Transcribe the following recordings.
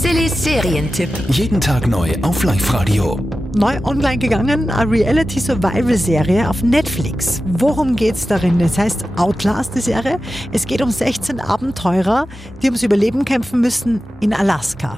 Sillys Serientipp. Jeden Tag neu auf Live-Radio. Neu online gegangen, eine Reality Survival Serie auf Netflix. Worum geht's darin? Das heißt Outlast, die Serie. Es geht um 16 Abenteurer, die ums Überleben kämpfen müssen in Alaska.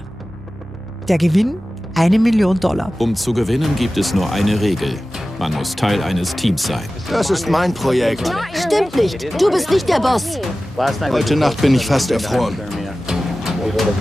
Der Gewinn? Eine Million Dollar. Um zu gewinnen, gibt es nur eine Regel. Man muss Teil eines Teams sein. Das ist mein Projekt. Stimmt nicht. Du bist nicht der Boss. Heute Nacht bin ich fast erfroren.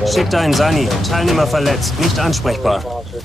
Schickt einen Sani. Teilnehmer verletzt. Nicht ansprechbar.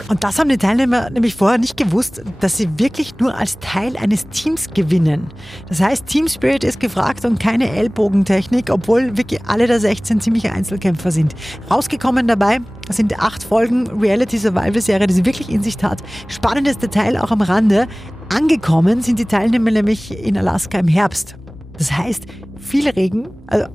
Und das haben die Teilnehmer nämlich vorher nicht gewusst, dass sie wirklich nur als Teil eines Teams gewinnen. Das heißt, Team Spirit ist gefragt und keine Ellbogentechnik, obwohl wirklich alle der 16 ziemliche Einzelkämpfer sind. Rausgekommen dabei sind acht Folgen Reality Survival Serie, die sie wirklich in sich hat. Spannendes Detail auch am Rande. Angekommen sind die Teilnehmer nämlich in Alaska im Herbst. Das heißt, viel Regen, also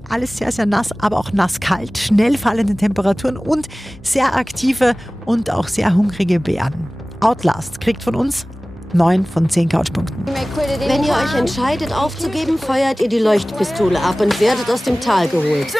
alles sehr, sehr nass, aber auch nasskalt, schnell fallende Temperaturen und sehr aktive und auch sehr hungrige Bären. Outlast kriegt von uns 9 von 10 Couchpunkten. Wenn ihr euch entscheidet aufzugeben, feuert ihr die Leuchtpistole ab und werdet aus dem Tal geholt.